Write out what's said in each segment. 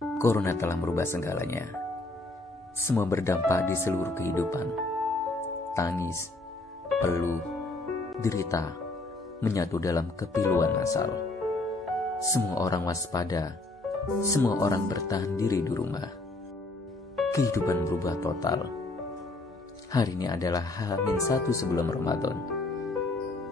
Corona telah merubah segalanya. Semua berdampak di seluruh kehidupan. Tangis, peluh, derita, menyatu dalam kepiluan asal. Semua orang waspada, semua orang bertahan diri di rumah. Kehidupan berubah total. Hari ini adalah H-1 sebelum Ramadan.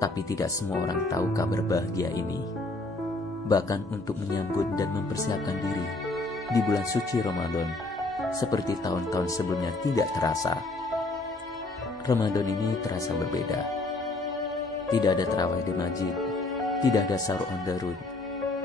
Tapi tidak semua orang tahu kabar bahagia ini. Bahkan untuk menyambut dan mempersiapkan diri di bulan suci Ramadan, seperti tahun-tahun sebelumnya tidak terasa. Ramadan ini terasa berbeda. Tidak ada terawih di masjid, tidak ada sahur on the road,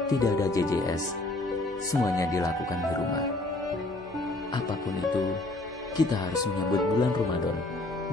tidak ada JJS. Semuanya dilakukan di rumah. Apa pun itu, kita harus menyambut bulan Ramadan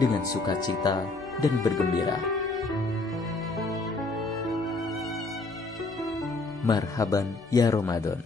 dengan sukacita dan bergembira. Marhaban ya Ramadan.